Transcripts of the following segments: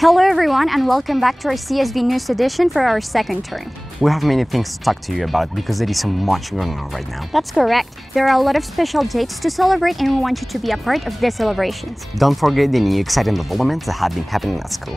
Hello everyone and welcome back to our CSV News edition for our second term. We have many things to talk to you about because there is so much going on right now. That's correct. There are a lot of special dates to celebrate and we want you to be a part of these celebrations. Don't forget the new exciting developments that have been happening at school.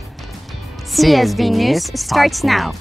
CSV News starts now.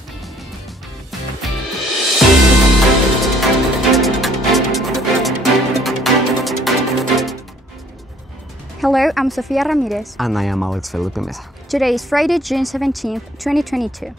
Hello, I'm Sofia Ramirez. And I am Alex Felipe Mesa. Today is Friday, June 17th, 2022.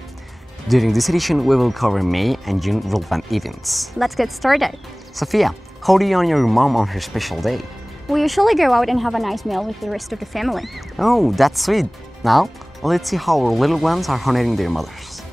During this edition, we will cover May and June relevant events. Let's get started. Sofia, how do you honor your mom on her special day? We usually go out and have a nice meal with the rest of the family. Oh, that's sweet. Now, let's see how our little ones are honoring their mothers.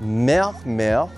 Mère, mère,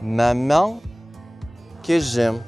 maman que j'aime.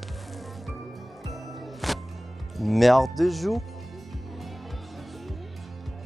Mère de jour,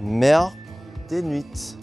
mère de nuit.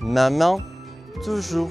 Maman toujours.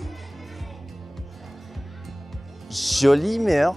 Jolie mère,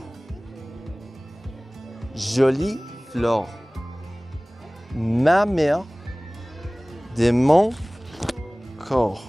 jolie fleur. Ma mère de mon corps.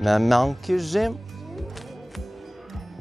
Maman que j'aime,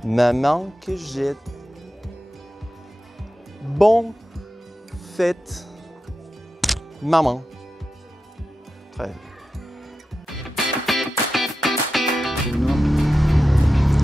maman que j'aide. Bon fête, maman. Très bien.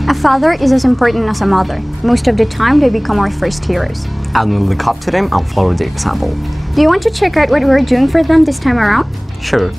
A father is as important as a mother. Most of the time, they become our first heroes. And we'll look up to them and follow their example. Do you want to check out what we're doing for them this time around? Sure.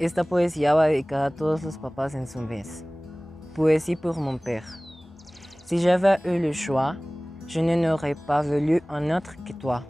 Esta poesía va dedicada a todos los papás en su mes. Poésie pour mon père. Si j'avais eu le choix, je n'aurais pas voulu un autre que toi.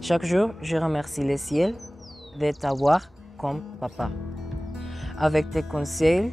Chaque jour, je remercie le ciel de t'avoir comme papa. Avec tes conseils,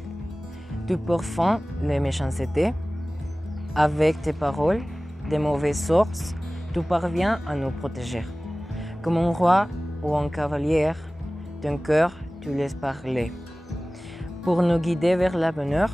tu pourfends les méchancetés. Avec tes paroles, des mauvaises sources, tu parviens à nous protéger. Comme un roi ou un cavalier, d'un cœur, tu laisses parler. Pour nous guider vers la bonheur,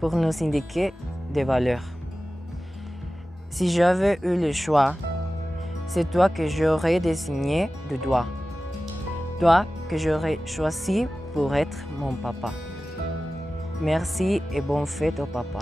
pour nous indiquer des valeurs. Si j'avais eu le choix, c'est toi que j'aurais désigné de doigt. Toi que j'aurais choisi pour être mon papa. Merci et bonne fête au papa.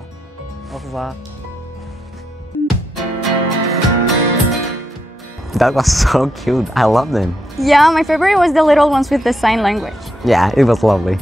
Au revoir. That was so cute. I love them. Yeah, my favorite was the little ones with the sign language. Yeah, it was lovely.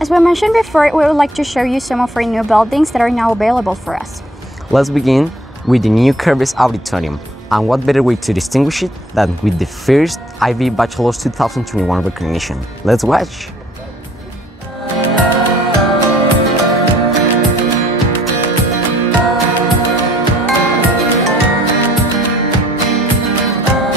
As we mentioned before, we would like to show you some of our new buildings that are now available for us. Let's begin with the new Querbes Auditorium. And what better way to distinguish it than with the first IB Bachelor's 2021 recognition? Let's watch!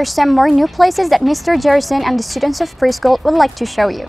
Are some more new places that Mr. Jerison and the students of preschool would like to show you.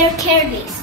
Father Querbes.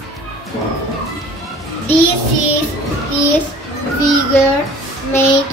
This is his figure made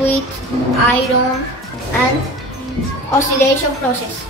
with iron and oscillation process.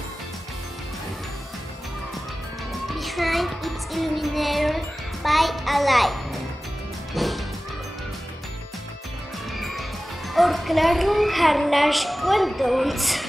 Behind it's illuminated by a light. Our classroom has large windows.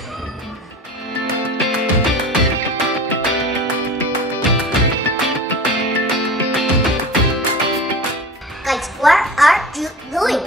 Doing?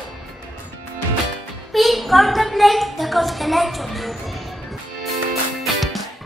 We contemplate the constellation.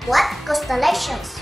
What constellations?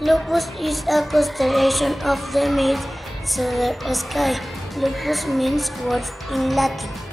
Lupus is a constellation of the mid-solar sky. Lupus means dwarf in Latin.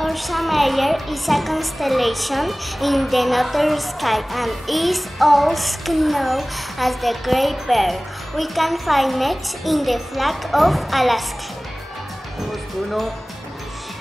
Ursa Major is a constellation in the northern sky and is also known as the Great Bear. We can find it in the flag of Alaska.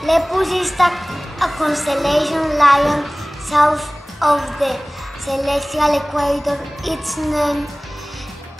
Lepus is a constellation lying south of the celestial equator. Its name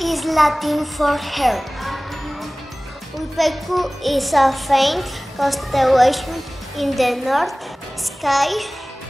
is Latin for hare. Ulpecu is a faint constellation in the north sky.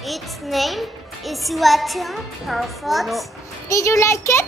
Its name is Watson Perfect. Did you like it?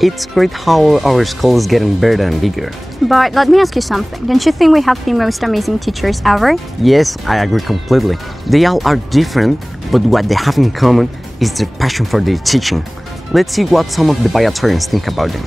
It's great how our school is getting better and bigger. But let me ask you something. Don't you think we have the most amazing teachers ever? Yes, I agree completely. They all are different, but what they have in common is their passion for their teaching. Let's see what some of the Viatorians think about them.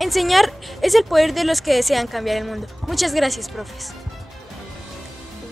Enseñar es el poder de los que desean cambiar el mundo. Muchas gracias, profes.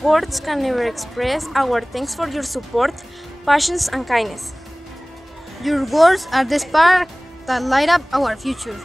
Words can never express our thanks for your support, passions, and kindness. Your words are the spark that light up our future.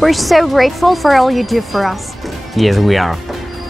We're so grateful for all you do for us. Yes, we are.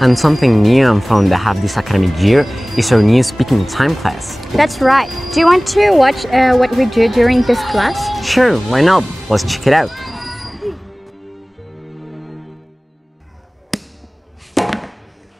And something new and fun that have this academic year is our new speaking time class. That's right. Do you want to watch uh, what we do during this class? Sure, why not? Let's check it out.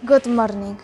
Good morning.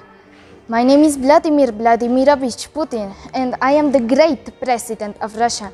My name is Vladimir Vladimirovich Putin, and I am the great president of Russia.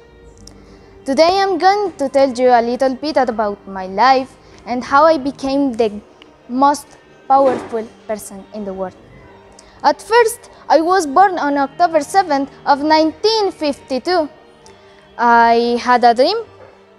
Today I'm going to tell you a little bit about my life and how I became the most powerful person in the world. At first, I was born on October 7th of 1952. I had a dream.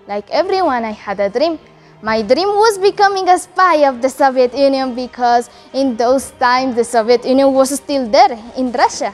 Like everyone, I had a dream. My dream was becoming a spy of the Soviet Union because in those times the Soviet Union was still there in Russia.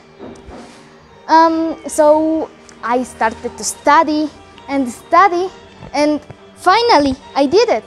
Um, so I started to study and study, and finally I did it.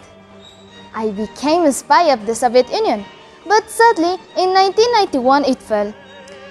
I became a spy of the Soviet Union. But sadly, in 1991 it fell.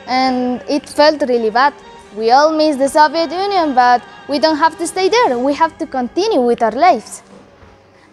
And it felt really bad. We all miss the Soviet Union, but we don't have to stay there. We have to continue with our lives.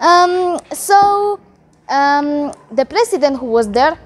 Um, so, um, the president who was there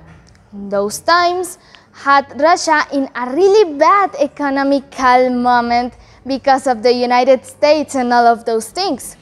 in those times had Russia in a really bad economical moment because of the United States and all of those things.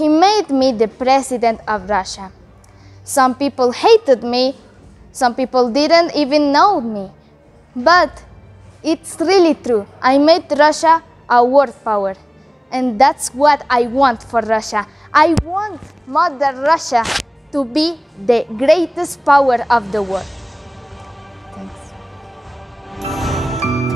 He made me the president of Russia. Some people hated me, some people didn't even know me. But it's really true. I made Russia a world power. And that's what I want for Russia. I want Mother Russia to be the greatest power of the world. Thanks.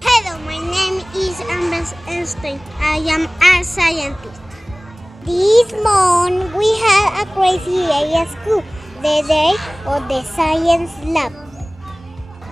Hello, my name is Albert Einstein. I am a scientist. This month we had a crazy day at school, the day of the science lab.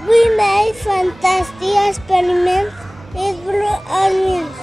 We made fantastic experiments with blue onions.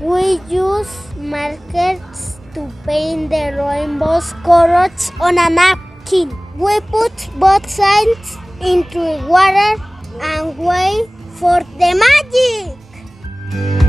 We used markers to paint the rainbow's colors on a napkin. We put both sides into water and wait for the magic.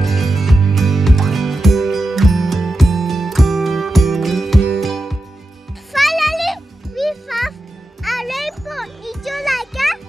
A. Did you like it?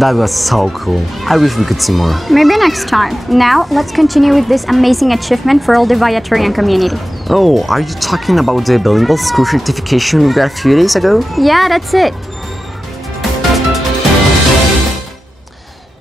That was so cool. I wish we could see more. Maybe next time. Now, let's continue with this amazing achievement for all the Viatorian community. Oh, are you talking about the bilingual school certification we got a few days ago? Yeah, that's it.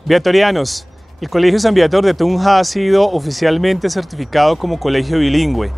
Viatorianos, el Colegio San Viator de Tunja ha sido oficialmente certificado como colegio bilingüe.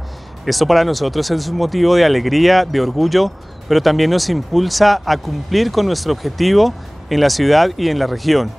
Esto para nosotros es un motivo de alegría, de orgullo, pero también nos impulsa a cumplir con nuestro objetivo en la ciudad y en la región.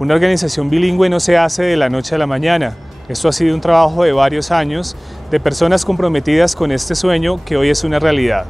Una organización bilingüe no se hace de la noche a la mañana, Esto ha sido un trabajo de varios años de personas comprometidas con este sueño que hoy es una realidad.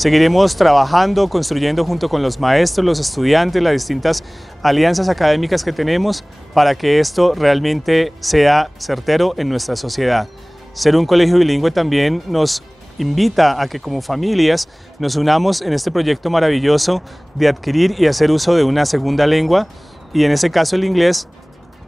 Seguiremos trabajando, construyendo junto con los maestros, los estudiantes, las distintas alianzas académicas que tenemos para que esto realmente sea certero en nuestra sociedad. Ser un colegio bilingüe también nos invita a que como familias nos unamos en este proyecto maravilloso de adquirir y hacer uso de una segunda lengua y en ese caso el inglés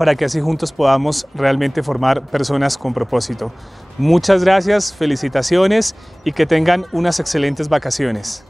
para que así juntos podamos realmente formar personas con propósito. Muchas gracias, felicitaciones y que tengan unas excelentes vacaciones.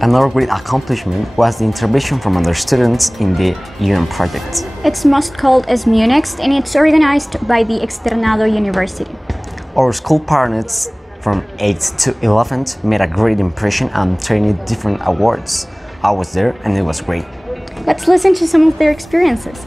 Another great accomplishment was the intervention from other students in the UN project. It's most called as Munext and it's organized by the Externado University. Our school partners from 8th to 11th made a great impression and 20 different awards. I was there and it was great. Let's listen to some of their experiences.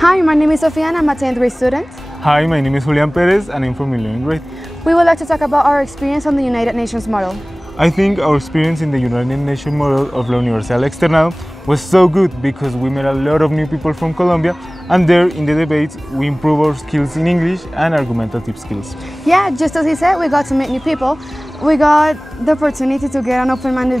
Hi, my name is Sofia and I'm a 10th grade student. Hi, my name is Julian Perez and I'm from 11th grade. We would like to talk about our experience on the United Nations model. I think our experience in the United Nations model of La Universal Externado was so good because we met a lot of new people from Colombia and there in the debates we improved our skills in English and argumentative skills. Yeah, just as he said, we got to meet new people. We got the opportunity to get an open-minded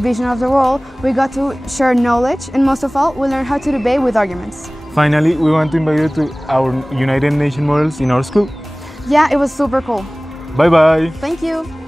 vision of the world. We got to share knowledge and most of all, we learned how to debate with arguments. Finally, we want to invite you to our United Nations models in our school. Yeah, it was super cool. Bye bye. Thank you.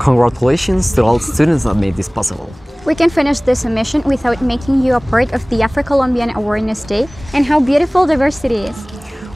Congratulations to all students that made this possible. We can finish this mission without making you a part of the Afro-Colombian Awareness Day and how beautiful diversity is.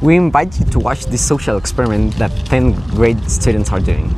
We invite you to watch this social experiment that 10th grade students are doing.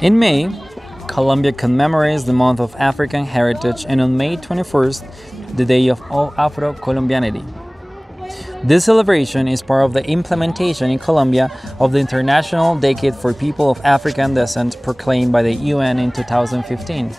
In May, Colombia commemorates the month of African heritage and on May 21st, the day of all Afro-Colombianity. This celebration is part of the implementation in Colombia of the International Decade for People of African Descent proclaimed by the UN in 2015.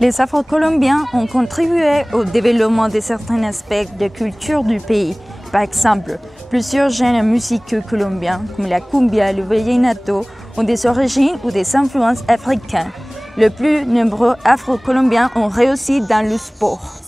Les Afro-Colombiens ont contribué au développement de certains aspects de culture du pays. Par exemple, plusieurs genres musicaux colombiens comme la cumbia, et le vallenato ont des origines ou des influences africaines. Le plus nombreux Afro-Colombiens ont réussi dans le sport.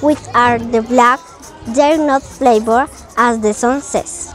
Which are the black, they're not flavor, as the song says.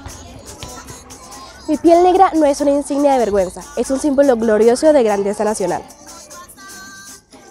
Mi piel negra no es una insignia de vergüenza, es un símbolo glorioso de grandeza nacional.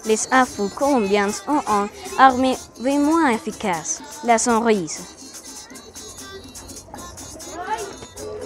Les Afro-Colombiens ont une armée vraiment efficace, la sonrisa.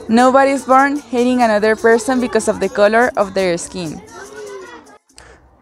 Nobody is born hating another person because of the color of their skin.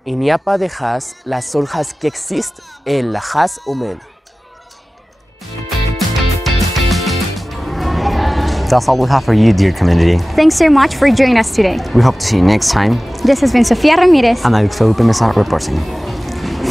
En Iapa de Haas, las hojas que existen en la Haas humana. That's all we have for you, dear community. Thanks so much for joining us today. We hope to see you next time. This has been Sofia Ramirez and Alex Felipe Mesa reporting.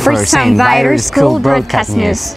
For, for Sound School Broadcast News.